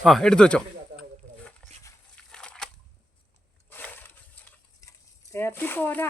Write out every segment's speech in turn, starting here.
ആ എടുത്തു വെച്ചോ തേർത്തി പോരാ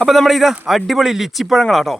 അപ്പോൾ നമ്മുടെ ഇത് അടിപൊളി ലിച്ചിപ്പഴങ്ങളാട്ടോ.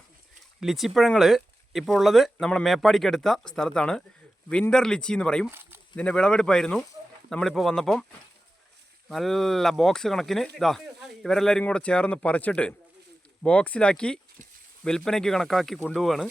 ലിച്ചിപ്പഴങ്ങൾ ഇപ്പോൾ ഉള്ളത് നമ്മുടെ മേപ്പാടിക്കടുത്ത സ്ഥലത്താണ്. വിന്റർ ലിച്ചി എന്ന് പറയും. ഇതിന്റെ വിളവെടുപ്പായിരുന്നു. നമ്മളിപ്പോൾ വന്നപ്പം നല്ല ബോക്സ് കണക്കിന് ഇതാ ഇവരെല്ലാവരും കൂടെ ചേർന്ന് പറിച്ചിട്ട് ബോക്സിലാക്കി വിൽപ്പനയ്ക്ക് കണക്കാക്കി കൊണ്ടുപോവാണ്.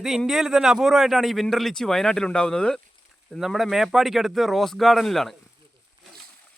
ഇത് ഇന്ത്യയിൽ തന്നെ അപൂർവമായിട്ടാണ് ഈ വിന്റർ ലിച്ചി വയനാട്ടിലുണ്ടാവുന്നത്. നമ്മുടെ മേപ്പാടിക്കടുത്ത് റോസ് ഗാർഡനിലാണ്.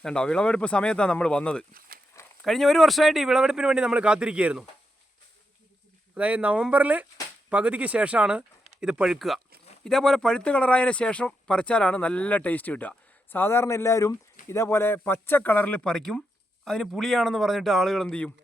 കണ്ടോ വിളവെടുപ്പ് സമയത്താണ് നമ്മൾ വന്നത്. കഴിഞ്ഞ ഒരു വർഷമായിട്ട് ഈ വിളവെടുപ്പിന് വേണ്ടി നമ്മൾ കാത്തിരിക്കുകയായിരുന്നു. അതായത് നവംബറിൽ പകുതിക്ക് ശേഷമാണ് ഇത് പഴുക്കുക. ഇതേപോലെ പഴുത്ത് കളറായതിനു ശേഷം പറിച്ചാലാണ് നല്ല ടേസ്റ്റ് കിട്ടുക. സാധാരണ എല്ലാവരും ഇതേപോലെ പച്ച കളറിൽ പറിക്കും. അതിന് പുളിയാണെന്ന് പറഞ്ഞിട്ട് ആളുകൾ എന്ത് ചെയ്യും?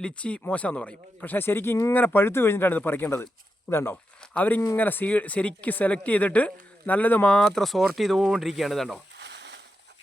ലിച്ചി മോശമെന്ന് പറയും. പക്ഷേ ശരിക്കും ഇങ്ങനെ പഴുത്ത് കഴിഞ്ഞിട്ടാണ് ഇത് പറിക്കേണ്ടത്. ഇതുണ്ടോ? അവരിങ്ങനെ ശരിക്ക് സെലക്ട് ചെയ്തിട്ട് നല്ലത് മാത്രം സോർട്ട് ചെയ്തുകൊണ്ടിരിക്കുകയാണ്. ഇതുണ്ടോ?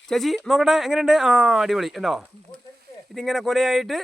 ചേച്ചി നോക്കട്ടെ എങ്ങനെയുണ്ട്? ആ അടിപൊളി. ഉണ്ടോ ഇതിങ്ങനെ കൊലയായിട്ട്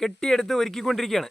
കെട്ടിയെടുത്ത് ഒരുക്കിക്കൊണ്ടിരിക്കുകയാണ്.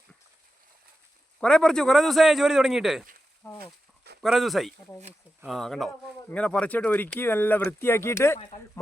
കുറേ പറിച്ചു. കുറേ ദിവസമായി ജോലി തുടങ്ങിയിട്ട്. കുറേ ദിവസമായി. ആ കണ്ടോ? ഇങ്ങനെ പറിച്ചിട്ട് ഒരുക്കി നല്ല വൃത്തിയാക്കിയിട്ട്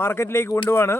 മാർക്കറ്റിലേക്ക് കൊണ്ടുപോവാണ്.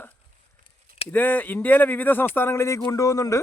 ഇത് ഇന്ത്യയിലെ വിവിധ സംസ്ഥാനങ്ങളിലേക്ക് കൊണ്ടുപോകുന്നുണ്ട്.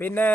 പിന്നെ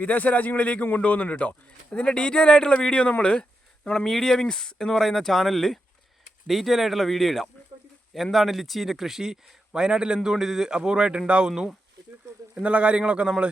വിദേശ രാജ്യങ്ങളിലേക്കും കൊണ്ടുപോകുന്നുണ്ട് കേട്ടോ. ഇതിന്റെ ഡീറ്റെയിൽ ആയിട്ടുള്ള വീഡിയോ നമ്മൾ നമ്മുടെ മീഡിയ വിങ്സ് എന്ന് പറയുന്ന ചാനലിൽ ഡീറ്റെയിൽ ആയിട്ടുള്ള വീഡിയോ ഇടാം. എന്താണ് ലിച്ചീന്റെ കൃഷി? വയനാട്ടിൽ എന്തുകൊണ്ട് ഇത് അപൂർവമായിട്ട് ഉണ്ടാവുന്നു? എന്നുള്ള കാര്യങ്ങളൊക്കെ നമ്മൾ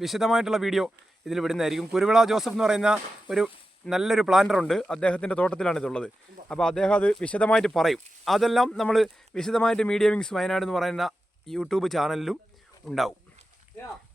വിശദമായിട്ടുള്ള വീഡിയോ ഇതിൽ വിടുന്നതായിരിക്കും. കുരുവിള ജോസഫ് എന്ന് പറയുന്ന ഒരു നല്ലൊരു പ്ലാന്ററുണ്ട് അദ്ദേഹത്തിന്റെ തോട്ടത്തിലാണ് ഇതുള്ളത്. അപ്പോൾ അദ്ദേഹം അത് വിശദമായിട്ട് പറയും. അതെല്ലാം നമ്മൾ വിശദമായിട്ട് മീഡിയ വിങ്സ് വയനാട് എന്ന് പറയുന്ന യൂട്യൂബ് ചാനലിലും ഉണ്ടാവും.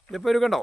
ഇതിപ്പോൾ ഒരു കണ്ടോ?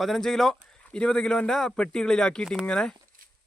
പതിനഞ്ച് കിലോ ഇരുപത് കിലോന്റെ പെട്ടികളിലാക്കിയിട്ട് ഇങ്ങനെ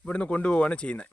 ഇവിടുന്ന് കൊണ്ടുപോവുകയാണ് ചെയ്യുന്നത്.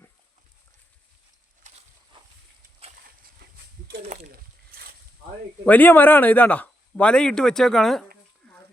വലിയ മരമാണ് ഇതാണ്ടാ. വലയിട്ട് വെച്ചേക്കാണ്.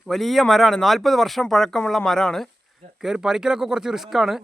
വലിയ മരമാണ്. നാൽപ്പത് വർഷം പഴക്കമുള്ള മരമാണ്. കയറി പറിക്കലൊക്കെ കുറച്ച് റിസ്ക്കാണ്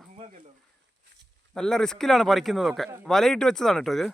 നല്ല റിസ്ക്കിലാണ് പറിക്കുന്നതൊക്കെ. വലയിട്ട് വെച്ചതാണ് കേട്ടോ ഇത്.